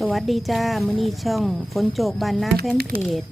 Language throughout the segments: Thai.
สวัสดีจ้า มือนีช่องฝนโจกบานหน้าแฟนเพจ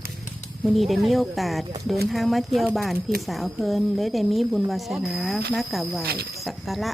มือนีได้มีโอกาส เดินทางมาเที่ยวบ้านพี่สาวเพิ่นเลยได้มีบุญวาสนามากราบไหว้สักการะ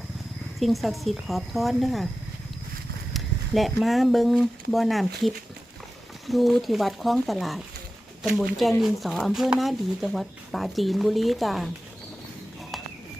สิ่งศักดิ์สิทธิ์ขอพรด้วยค่ะ และมาเบิงบ่อน้ำทิพย์ดูที่วัดคลองตลาดตำบลแกงดินสออำเภอหน้าดีจังหวัดปราจีนบุรีจ้า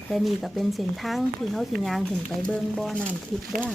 และนี่ก็เป็นเส้นทางที่เขาสิยางขึ้นไปเบิงบ่อน้ำทิพย์ด้อ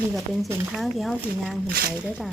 นี่ก็เป็นเส้นทางที่เฮาสิย่างขึ้นไปเด้อจ้ะ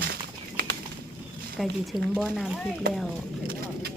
ใกล้สิถึงบ่อน้ำทิพย์แล้ว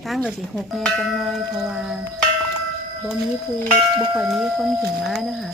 ทางก็สิหกแน่จังน้อย เพราะว่าบ่มีผู้บ่ค่อยมีคนขึ้นมาเด้อค่ะ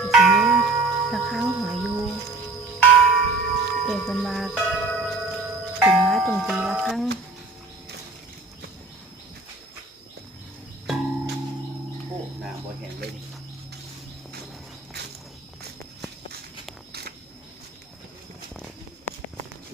ก็สิมีระฆังหอยอยู่เอกเป็นว่าขึ้นมาตรงตีระฆังโอ้หน้าบ่แห้งเลย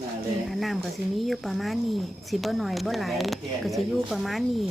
หน้าเลยนี่ค่ะน้ำก็สิมีอยู่ประมาณนี้สิบ่น้อยบ่หลายก็สิอยู่ประมาณนี้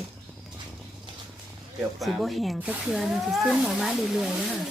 เปรี้ยวปาสิกบ่แห้งจักเทื่อนี่สิซึมออกมาเรื่อยๆนะคะ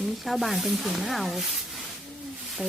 นี่ชาวบ้านเป็นสิมาเอาไป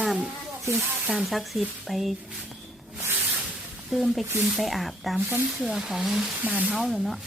น้ำสิ่งตามศักดิ์สิทธิ์ไปตื่มไปกินไปอาบตามความเชื่อของบ้านเฮาแล้วเนาะ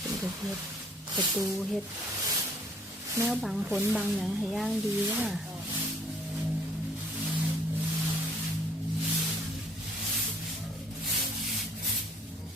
เป็น กระเฮ็ดประตูเฮ็ดแนวบังผลบางอย่างให้ย่างดีว่ะ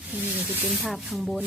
นี่จะเป็นภาพข้างบน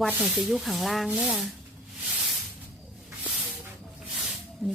วัดเนี่ยจะอยู่ข้างล่างนี่ล่ะนี่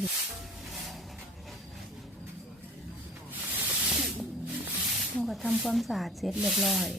เราก็ทำความสะอาดเสร็จเรียบร้อย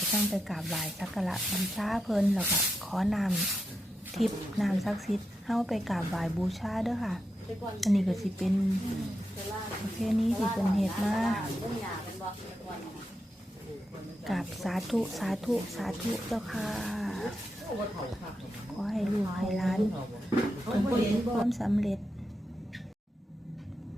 ก็ต้องไปกราบไหว้สักการะบูชาเพิ่นแล้วก็ขอนำทิพนามศักดิ์สิทธิ์เข้าไปกราบไหว้บูชาเด้อค่ะ อันนี้ก็สิเป็นประเพณีที่เป็นเหตุมากราบสาธุสาธุสาธุเจ้าค่ะขอให้ลูกให้หล้านจงประสบความสำเร็จ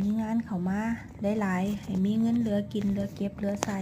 มีงานเข้ามาได้หลายๆให้มีเงินเหลือกินเหลือเก็บเหลือใส่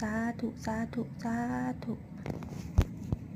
สาธุสาธุสาธุ